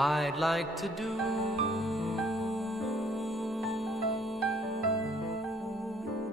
I'd like to do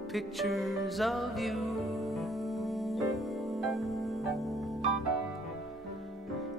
pictures of you.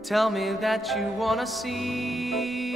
Tell me that you wanna see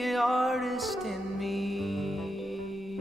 the artist in me.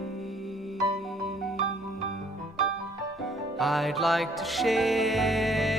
I'd like to share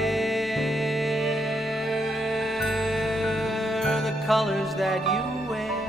colors that you wear.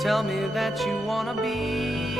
Tell me that you wanna be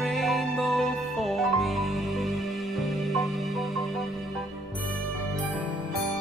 rainbow for me.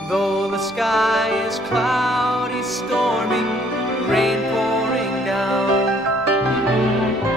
Though the sky is cloudy, stormy, rain pouring down,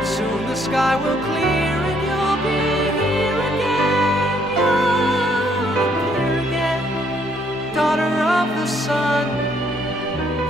soon the sky will clear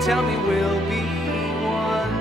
Tell me we'll be one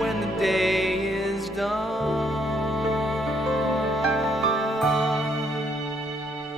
when the day is done.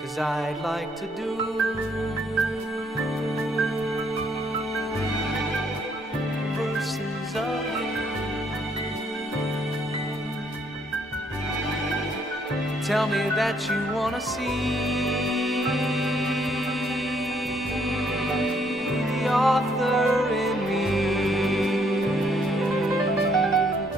Cause I'd like to do verses of you. Tell me that you wanna see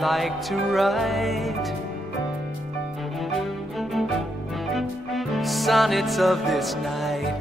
Like to write sonnets of this night.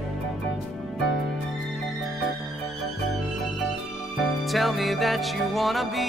Tell me that you wanna be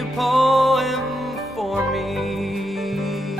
a poem for me.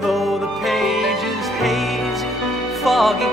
Though the page is hazy, foggy,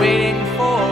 waiting for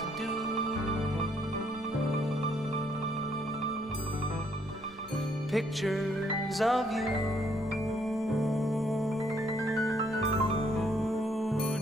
pictures of you.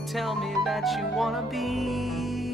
Tell me that you wanna be